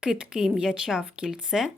китки м'яча в кільце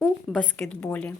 у баскетболі.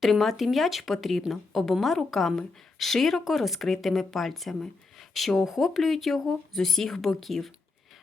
Тримати м'яч потрібно обома руками, широко розкритими пальцями, що охоплюють його з усіх боків.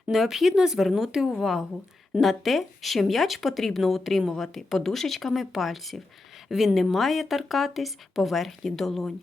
Необхідно звернути увагу на те, що м'яч потрібно утримувати подушечками пальців. Він не має торкатись поверхні долонь.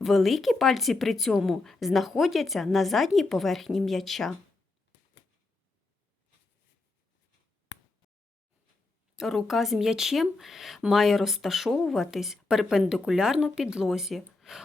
Великі пальці при цьому знаходяться на задній поверхні м'яча. Рука з м'ячем має розташовуватись перпендикулярно підлозі.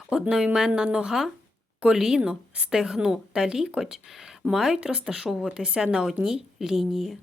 Одноіменна нога, коліно, стегно та лікоть мають розташовуватися на одній лінії.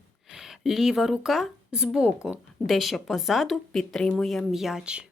Ліва рука збоку, дещо позаду підтримує м'яч.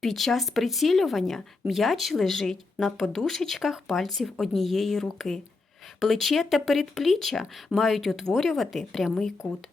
Під час прицілювання м'яч лежить на подушечках пальців однієї руки. Плече та передпліччя мають утворювати прямий кут.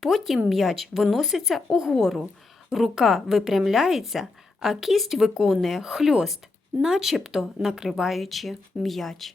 Потім м'яч виноситься угору, рука випрямляється, а кість виконує хльост, начебто накриваючи м'яч.